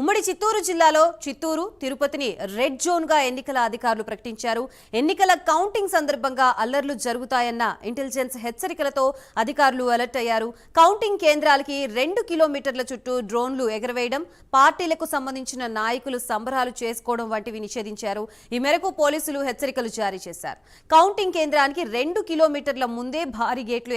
ఉమ్మడి చిత్తూరు జిల్లాలో చిత్తూరు తిరుపతిని రెడ్ జోన్గా ఎన్నికల అధికారులు ప్రకటించారు. ఎన్నికల కౌంటింగ్ సందర్భంగా అల్లర్లు జరుగుతాయన్న ఇంటెలిజెన్స్ హెచ్చరికలతో అధికారులు అలర్ట్ అయ్యారు. కౌంటింగ్ కేంద్రాలకి రెండు కిలోమీటర్ల చుట్టూ డ్రోన్లు ఎగరవేయడం పార్టీలకు సంబంధించిన నాయకులు సంబరాలు చేసుకోవడం వంటివి నిషేధించారు. ఈ మేరకు పోలీసులు హెచ్చరికలు జారీ చేశారు. కౌంటింగ్ కేంద్రానికి రెండు కిలోమీటర్ల ముందే భారీ గేట్లు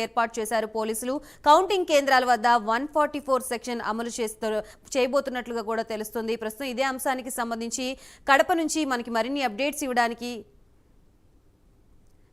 ఏర్పాటు చేశారు పోలీసులు. కౌంటింగ్ కేంద్రాల వద్ద వన్ ఫార్టీ ఫోర్ సెక్షన్ అమలు చేస్తూ చేయబోతున్నట్లుగా కూడా తెలుస్తుంది. ప్రస్తుతం ఇదే అంశానికి సంబంధించి కడప నుంచి మనకి మరిన్ని అప్డేట్స్ ఇవ్వడానికి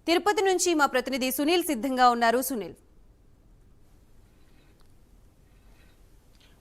తిరుపతి నుంచి మా ప్రతినిధి సునీల్ సిద్ధంగా ఉన్నారు. సునీల్.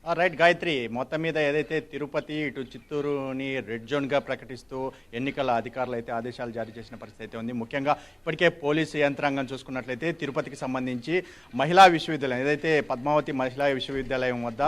రైట్ గాయత్రి మొత్తం మీద ఏదైతే తిరుపతి ఇటు చిత్తూరుని రెడ్ జోన్గా ప్రకటిస్తూ ఎన్నికల అధికారులు అయితే ఆదేశాలు జారీ చేసిన పరిస్థితి అయితే ఉంది. ముఖ్యంగా ఇప్పటికే పోలీసు యంత్రాంగం చూసుకున్నట్లయితే తిరుపతికి సంబంధించి మహిళా విశ్వవిద్యాలయం ఏదైతే పద్మావతి మహిళా విశ్వవిద్యాలయం వద్ద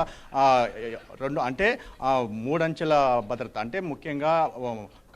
రెండు అంటే మూడంచెల భద్రత అంటే ముఖ్యంగా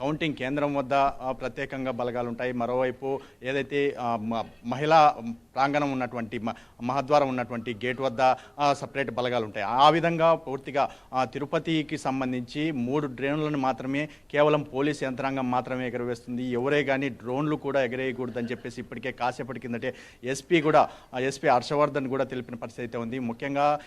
కౌంటింగ్ కేంద్రం వద్ద ప్రత్యేకంగా బలగాలు ఉంటాయి. మరోవైపు ఏదైతే మ- మహిళా ప్రాంగణం ఉన్నటువంటి మ- మహద్వారం ఉన్నటువంటి గేట్ వద్ద సపరేట్ బలగాలు ఉంటాయి. ఆ విధంగా పూర్తిగా తిరుపతికి సంబంధించి మూడు డ్రోన్లను మాత్రమే కేవలం పోలీస్ యంత్రాంగం మాత్రమే ఎగరవేస్తుంది. ఎవరే కానీ డ్రోన్లు కూడా ఎగరేయకూడదని చెప్పేసి ఇప్పటికే కాసేపటి కిందటే ఎస్పీ కూడా ఎస్పీ హర్షవర్ధన్ కూడా తెలిపిన పరిస్థితి అయితే ఉంది. ముఖ్యంగా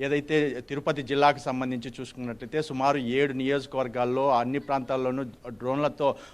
ఏదైతే తిరుపతి జిల్లాకు సంబంధించి చూసుకున్నట్లయితే సుమారు ఏడు నియోజకవర్గాల్లో అన్ని ప్రాంతాల్లోనూ డ్రోన్ల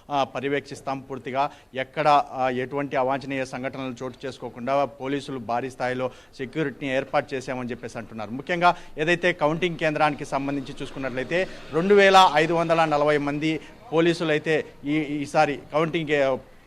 ఆ, పర్యవేక్షిస్తాం పూర్తిగా. ఎక్కడ ఎటువంటి అవాంఛనీయ సంఘటనలు చోటు చేసుకోకుండా పోలీసులు భారీ స్థాయిలో సెక్యూరిటీని ఏర్పాటు చేశామని చెప్పేసి అంటున్నారు. ముఖ్యంగా ఏదైతే కౌంటింగ్ కేంద్రానికి సంబంధించి చూసుకున్నట్లయితే రెండు వేల ఐదు వందల నలభై మంది పోలీసులు అయితే ఈ ఈసారి కౌంటింగ్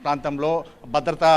ప్రాంతంలో భద్రతా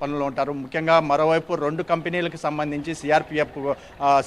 పనులు ఉంటారు. ముఖ్యంగా మరోవైపు రెండు కంపెనీలకు సంబంధించి సిఆర్పిఎఫ్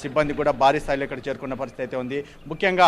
సిబ్బంది కూడా భారీ స్థాయిలో ఇక్కడ చేరుకున్న పరిస్థితి అయితే ఉంది. ముఖ్యంగా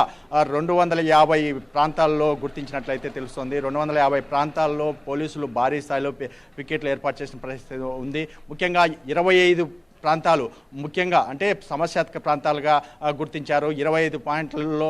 రెండు వందల యాభై ప్రాంతాల్లో గుర్తించినట్లయితే తెలుస్తుంది. రెండు వందల యాభై ప్రాంతాల్లో పోలీసులు భారీ స్థాయిలో వికెట్లు పికెట్లు ఏర్పాటు చేసిన పరిస్థితి ఉంది. ముఖ్యంగా ఇరవై ఐదు ప్రాంతాలు ముఖ్యంగా అంటే సమస్యాత్మక ప్రాంతాలుగా గుర్తించారు. ఇరవై ఐదు పాయింట్లలో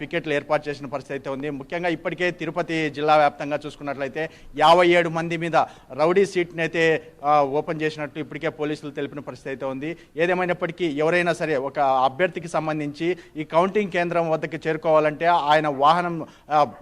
పికెట్లు ఏర్పాటు చేసిన పరిస్థితి అయితే ఉంది. ముఖ్యంగా ఇప్పటికే తిరుపతి జిల్లా వ్యాప్తంగా చూసుకున్నట్లయితే యాభై ఏడు మంది మీద రౌడీ సీట్ని అయితే ఓపెన్ చేసినట్టు ఇప్పటికే పోలీసులు తెలిపిన పరిస్థితి అయితే ఉంది. ఏదేమైనప్పటికీ ఎవరైనా సరే ఒక అభ్యర్థికి సంబంధించి ఈ కౌంటింగ్ కేంద్రం వద్దకు చేరుకోవాలంటే ఆయన వాహనం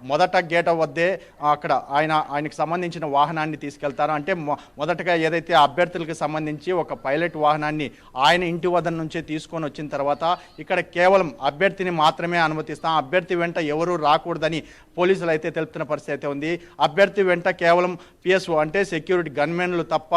మొదట గేట్ వద్దే అక్కడ ఆయన ఆయనకు సంబంధించిన వాహనాన్ని తీసుకెళ్తారు. అంటే మొ- మొదటగా ఏదైతే అభ్యర్థులకు సంబంధించి ఒక పైలట్ వాహనం వాహనాన్ని ఆయన ఇంటి వద్ద నుంచే తీసుకొని వచ్చిన తర్వాత ఇక్కడ కేవలం అభ్యర్థిని మాత్రమే అనుమతిస్తాం. అభ్యర్థి వెంట ఎవరూ రాకూడదని పోలీసులు అయితే తెలుపుతున్న పరిస్థితి అయితే ఉంది. అభ్యర్థి వెంట కేవలం పిఎస్ఓ అంటే సెక్యూరిటీ గన్మెన్లు తప్ప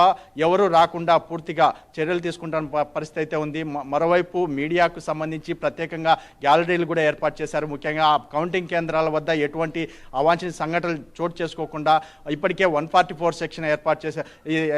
ఎవరూ రాకుండా పూర్తిగా చర్యలు తీసుకుంటున్న పరిస్థితి అయితే ఉంది. మరోవైపు మీడియాకు సంబంధించి ప్రత్యేకంగా గ్యాలరీలు కూడా ఏర్పాటు చేశారు. ముఖ్యంగా ఆ కౌంటింగ్ కేంద్రాల వద్ద ఎటువంటి అవాంఛనీయ సంఘటనలు చోటు చేసుకోకుండా ఇప్పటికే వన్ ఫార్టీ ఫోర్ సెక్షన్ ఏర్పాటు చేసే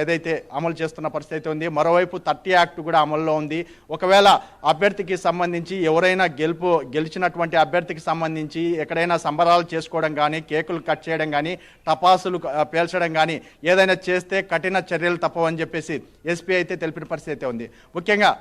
ఏదైతే అమలు చేస్తున్న పరిస్థితి అయితే ఉంది. మరోవైపు థర్టీ యాక్ట్ కూడా అమల్లో ఉంది. ఒకవేళ అభ్యర్థికి సంబంధించి ఎవరైనా గెలుపు గెలిచినటువంటి అభ్యర్థికి సంబంధించి ఎక్కడైనా సంబరాలు చేసుకోవడం కానీ కేకులు కట్ చేయడం కానీ టపాసులు పేల్చడం కానీ ఏదైనా చేస్తే కఠిన చర్యలు తప్పవని చెప్పేసి ఎస్పీ అయితే తెలిపిన పరిస్థితి అయితే ఉంది. ముఖ్యంగా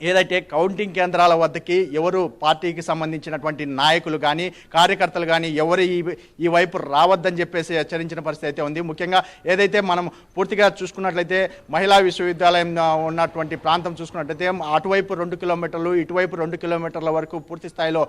ఏదైతే కౌంటింగ్ కేంద్రాల వద్దకి ఎవరు పార్టీకి సంబంధించినటువంటి నాయకులు కానీ కార్యకర్తలు కానీ ఎవరు ఈ ఈ వైపు రావద్దని చెప్పేసి హెచ్చరించిన పరిస్థితి అయితే ఉంది. ముఖ్యంగా ఏదైతే మనం పూర్తిగా చూసుకున్నట్లయితే మహిళా విశ్వవిద్యాలయం ఉన్నటువంటి ప్రాంతం చూసుకున్నట్లయితే అటువైపు రెండు కిలోమీటర్లు ఇటువైపు రెండు కిలోమీటర్ల వరకు పూర్తి స్థాయిలో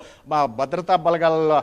భద్రతా బలగాల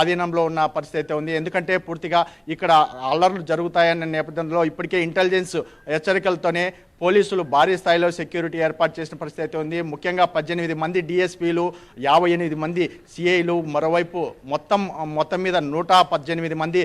ఆధీనంలో ఉన్న పరిస్థితి అయితే ఉంది. ఎందుకంటే పూర్తిగా ఇక్కడ అల్లర్లు జరుగుతాయన్న నేపథ్యంలో ఇప్పటికే ఇంటెలిజెన్స్ హెచ్చరికలతోనే పోలీసులు భారీ స్థాయిలో సెక్యూరిటీ ఏర్పాటు చేసిన పరిస్థితి అయితే ఉంది. ముఖ్యంగా పద్దెనిమిది మంది డిఎస్పీలు యాభై ఎనిమిది మంది సిఐలు మరోవైపు మొత్తం మొత్తం మీద నూట పద్దెనిమిది మంది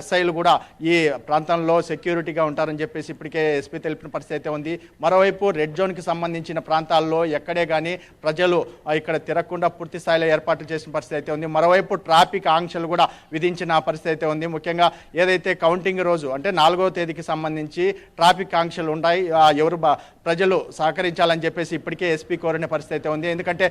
ఎస్ఐలు కూడా ఈ ప్రాంతంలో సెక్యూరిటీగా ఉంటారని చెప్పేసి ఇప్పటికే ఎస్పీ తెలిపిన పరిస్థితి అయితే ఉంది. మరోవైపు రెడ్ జోన్కి సంబంధించిన ప్రాంతాల్లో ఎక్కడే కానీ ప్రజలు ఇక్కడ తిరగకుండా పూర్తి స్థాయిలో ఏర్పాట్లు చేసిన పరిస్థితి అయితే ఉంది. మరోవైపు ట్రాఫిక్ ఆంక్షలు కూడా విధించిన పరిస్థితి అయితే ఉంది. ముఖ్యంగా ఏదైతే కౌంటింగ్ రోజు అంటే నాలుగో తేదీకి సంబంధించి ట్రాఫిక్ ఆంక్షలు ఉంటాయి ఎవరు ప్రజలు సహకరించాలని చెప్పేసి ఇప్పటికే ఎస్పీ కోరిన పరిస్థితి అయితే ఉంది. ఎందుకంటే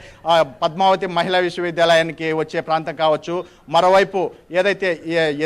పద్మావతి మహిళా విశ్వవిద్యాలయానికి వచ్చే ప్రాంతం కావచ్చు. మరోవైపు ఏదైతే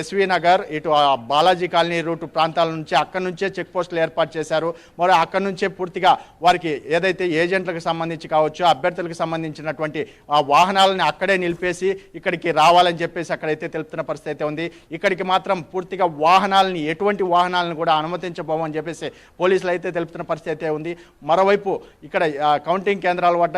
ఎస్వి నగర్ ఇటు బాలాజీ కాలనీ రూటు ప్రాంతాల నుంచి అక్కడి నుంచే చెక్ పోస్టులు ఏర్పాటు చేశారు. మరి అక్కడి నుంచే పూర్తిగా వారికి ఏదైతే ఏజెంట్లకు సంబంధించి కావచ్చు అభ్యర్థులకు సంబంధించినటువంటి ఆ వాహనాలని అక్కడే నిలిపేసి ఇక్కడికి రావాలని చెప్పేసి అక్కడైతే తెలుపుతున్న పరిస్థితి అయితే ఉంది. ఇక్కడికి మాత్రం పూర్తిగా వాహనాలని ఎటువంటి వాహనాలను కూడా అనుమతించబోమని చెప్పేసి పోలీసులు అయితే తెలుపుతున్నారు. చేస్తున్న పరిస్థితి అయితే ఉంది. మరోవైపు ఇక్కడ కౌంటింగ్ కేంద్రాల వద్ద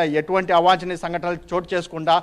ఎటువంటి అవాంఛనీయ సంఘటనలు చోటు చేసుకుండా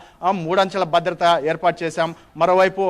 మూడంచెల భద్రత ఏర్పాటు చేశాం. మరోవైపు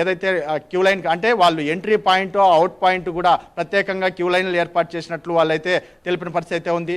ఏదైతే క్యూ లైన్ అంటే వాళ్ళు ఎంట్రీ పాయింట్ అవుట్ పాయింట్ కూడా ప్రత్యేకంగా క్యూ లైన్లు ఏర్పాటు చేసినట్లు వాళ్ళైతే తెలిపిన పరిస్థితి అయితే ఉంది.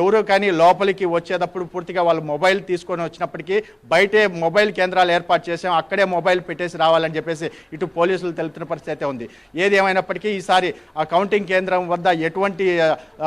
ఎవరు కానీ లోపలికి వచ్చేటప్పుడు పూర్తిగా వాళ్ళు మొబైల్ తీసుకొని వచ్చినప్పటికీ బయటే మొబైల్ కేంద్రాలు ఏర్పాటు చేసాం అక్కడే మొబైల్ పెట్టేసి రావాలని చెప్పేసి ఇటు పోలీసులు తెలుపుతున్న పరిస్థితి అయితే ఉంది. ఏది ఏమైనప్పటికీ ఈసారి ఆ కౌంటింగ్ కేంద్రం వద్ద ఎటువంటి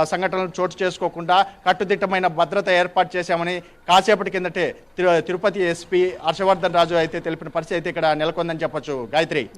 సంఘటనలు చోటు చేసుకోకుండా కట్టుదిట్టమైన భద్రత ఏర్పాటు చేశామని కాసేపటి కిందటే తిరు- తిరుపతి ఎస్పీ హర్షవర్ధన్ రాజు అయితే తెలిపిన పరిస్థితి అయితే ఇక్కడ నెలకొందని చెప్పొచ్చు. గాయత్రి.